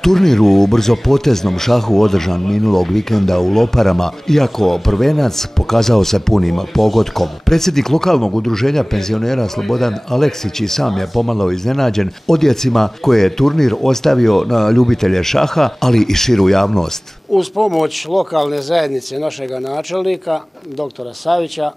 Turnir u brzopoteznom šahu održan minulog vikenda u Loparama, iako prvenac pokazao se punim pogodkom. Predsjednik lokalnog udruženja penzionera Slobodan Aleksić i sam je pomalo iznenađen odjecima koje je turnir ostavio na ljubitelje šaha, ali i širu javnost. Uz pomoć lokalne zajednice našeg načelnika, doktora Savića,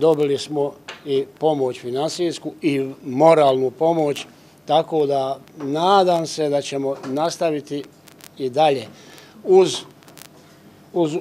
dobili smo i pomoć finansijsku i moralnu pomoć Tako da nadam se da ćemo nastaviti i dalje uz uz,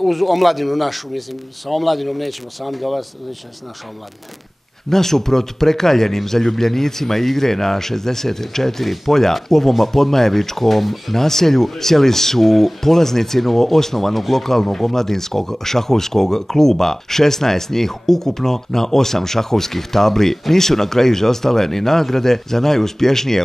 uz omladinu našu, mislim, sa omladinom nećemo sami dolaziti, znači nas naša omladina. Nasuprot prekaljenim zaljubljenicima igre na 64 polja u ovom podmajevičkom naselju sjeli su polaznici novo osnovanog lokalnog omladinskog šahovskog kluba, 16 njih ukupno na 8 šahovskih tabli. Nisu na kraju zaostale ni nagrade za najuspješnije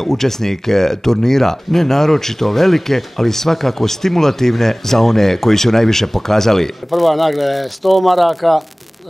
učesnike turnira, ne naročito velike, ali svakako stimulativne za one koji su najviše pokazali. Prva nagrada je 100 maraka,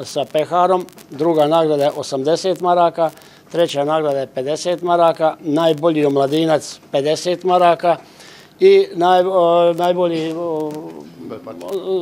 sa peharom, druga nagrada je 80 maraka, treća nagrada je 50 maraka, najbolji omladinac 50 maraka i naj, o, najbolji o,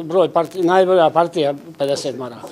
broj partija, najbolja partija 50 maraka.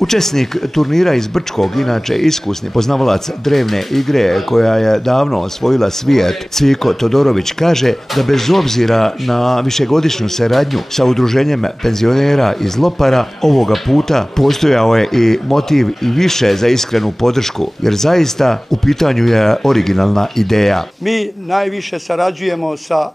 Učesnik turnira iz Brčkog, inače iskusni poznavalac drevne igre koja je davno osvojila svijet, Cviko Todorović kaže da bez obzira na višegodišnju saradnju sa udruženjem penzionera iz Lopara, ovoga puta postojao je i motiv i više za iskrenu podršku, jer zaista u pitanju je originalna ideja. Mi najviše sarađujemo sa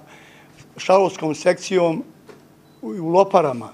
šalovskom sekcijom u Loparama,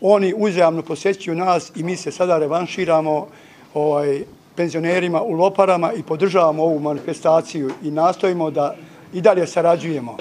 oni uzajamno posjećuju nas i mi se sada revanširamo ovaj, penzionerima u Loparama i podržavamo ovu manifestaciju i nastojimo da i dalje sarađujemo.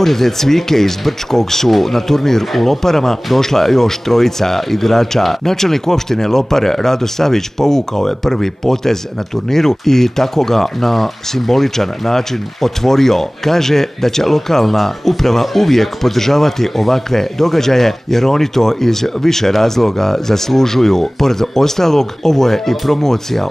Pored Cvike iz Brčkog su na turnir u Loparama došla još trojica igrača. Načelnik opštine Lopare Rado Savić povukao je prvi potez na turniru i tako ga na simboličan način otvorio. Kaže da će lokalna uprava uvijek podržavati ovakve događaje jer oni to iz više razloga zaslužuju. Pored ostalog, ovo je i promocija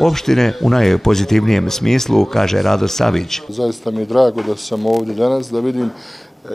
opštine u najpozitivnijem smislu, kaže Rado Savić. Zaista mi je drago da sam ovdje danas da vidim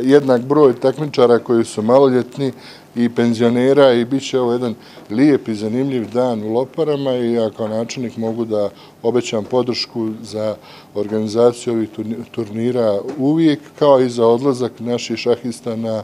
jednak broj takmičara koji su maloljetni i penzionera i bit će ovo jedan lijep i zanimljiv dan u Loparama i ja kao načelnik mogu da obećam podršku za organizaciju ovih turnira uvijek kao i za odlazak naših šahista na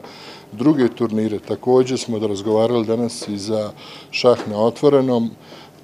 druge turnire. Također smo da razgovarali danas i za šah na otvorenom,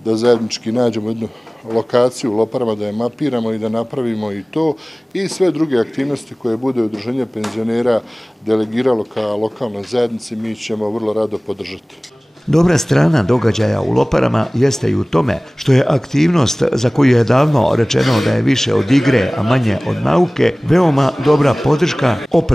da zajednički nađemo jednu lokaciju u Loparama, da je mapiramo i da napravimo i to i sve druge aktivnosti koje bude udruženje penzionera delegiralo ka lokalnoj zajednici, mi ćemo vrlo rado podržati. Dobra strana događaja u Loparama jeste i u tome što je aktivnost za koju je davno rečeno da je više od igre, a manje od nauke, veoma dobra podrška o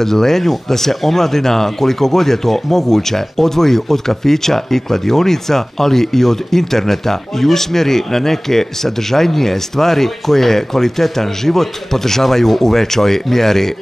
da se omladina koliko god je to moguće odvoji od kafića i kladionica, ali i od interneta i usmjeri na neke sadržajnije stvari koje kvalitetan život podržavaju u većoj mjeri.